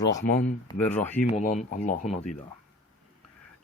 Rahman ve Rahim olan Allah'ın adıyla.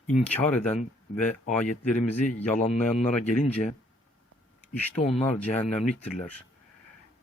İnkar eden ve ayetlerimizi yalanlayanlara gelince, işte onlar cehennemliktirler.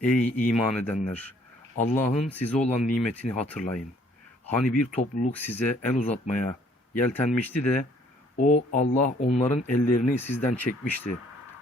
Ey iman edenler! Allah'ın size olan nimetini hatırlayın. Hani bir topluluk size el uzatmaya yeltenmişti de, o Allah onların ellerini sizden çekmişti.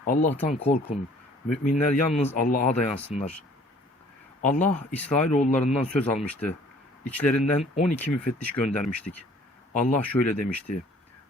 Allah'tan korkun. Müminler yalnız Allah'a dayansınlar. Allah İsrailoğullarından söz almıştı. İçlerinden 12 müfettiş göndermiştik. Allah şöyle demişti.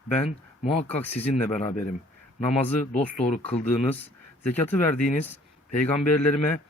Ben muhakkak sizinle beraberim. Namazı dosdoğru kıldığınız, zekatı verdiğiniz, peygamberlerime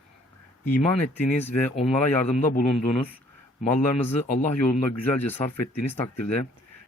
iman ettiğiniz ve onlara yardımda bulunduğunuz, mallarınızı Allah yolunda güzelce sarf ettiğiniz takdirde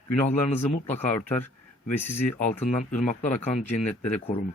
günahlarınızı mutlaka örter ve sizi altından ırmaklar akan cennetlere korum.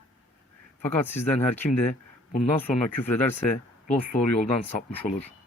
Fakat sizden her kim de bundan sonra küfrederse dosdoğru yoldan sapmış olur.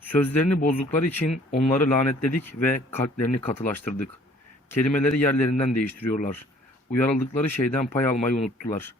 Sözlerini bozdukları için onları lanetledik ve kalplerini katılaştırdık. Kelimeleri yerlerinden değiştiriyorlar. Uyarıldıkları şeyden pay almayı unuttular.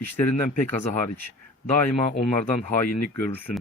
İşlerinden pek azı hariç. Daima onlardan hainlik görürsün.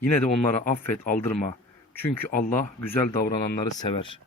Yine de onlara affet aldırma. Çünkü Allah güzel davrananları sever.''